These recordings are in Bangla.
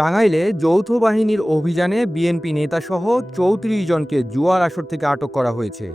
টাঙ্গাইলে যৌথ বাহিনীর অভিযানে বিএনপি নেতাসহ চৌত্রিশ জনকে জুয়ার আসর থেকে আটক করা হয়েছে।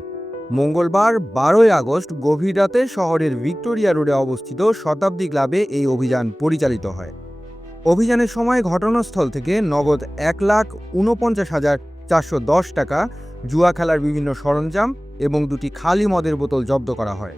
মঙ্গলবার বারোই আগস্ট গভীর রাতে শহরের ভিক্টোরিয়া রোডে অবস্থিত শতাব্দী ক্লাবে এই অভিযান পরিচালিত হয়। অভিযানের সময় ঘটনাস্থল থেকে নগদ এক লাখ উনপঞ্চাশ হাজার চারশো দশ টাকা, জুয়া খেলার বিভিন্ন সরঞ্জাম এবং দুটি খালি মদের বোতল জব্দ করা হয়।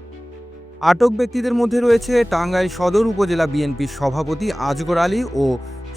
আটক ব্যক্তিদের মধ্যে রয়েছে টাঙ্গাইল সদর উপজেলা বিএনপির সভাপতি আজগর আলী ও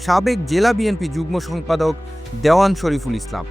সাবেক জেলা বিএনপি যুগ্ম সম্পাদক দেওয়ান শরীফুল ইসলাম।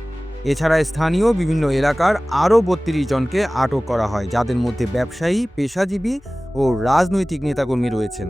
এছাড়া স্থানীয় বিভিন্ন এলাকার আরও বত্রিশ জনকে আটক করা হয়, যাদের মধ্যে ব্যবসায়ী, পেশাজীবী ও রাজনৈতিক নেতাকর্মী রয়েছেন।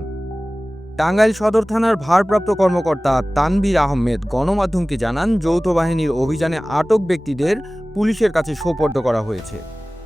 টাঙ্গাইল সদর থানার ভারপ্রাপ্ত কর্মকর্তা তানবীর আহমেদ গণমাধ্যমকে জানান, যৌথ বাহিনীর অভিযানে আটক ব্যক্তিদের পুলিশের কাছে সোপর্দ করা হয়েছে।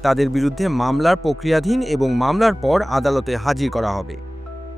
তাদের বিরুদ্ধে মামলার প্রক্রিয়াধীন এবং মামলার পর আদালতে হাজির করা হবে।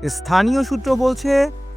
স্থানীয় সূত্র বলছে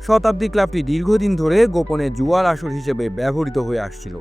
শতাব্দী ক্লাবটি দীর্ঘদিন ধরে গোপনে জুয়ার আসর হিসেবে ব্যবহৃত হয়ে আসছিল।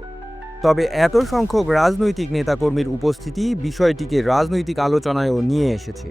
তবে এত সংখ্যক রাজনৈতিক নেতাকর্মীর উপস্থিতি বিষয়টিকে রাজনৈতিক আলোচনায়ও নিয়ে এসেছে।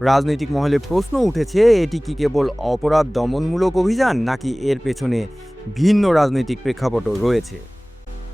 রাজনৈতিক মহলে প্রশ্ন উঠেছে, এটি কি কেবল অপরাধ দমনমূলক অভিযান, নাকি এর পেছনে ভিন্ন রাজনৈতিক প্রেক্ষাপটও রয়েছে?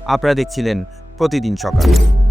আপনারা দেখছিলেন প্রতিদিন সকাল।